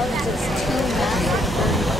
crowd is too massive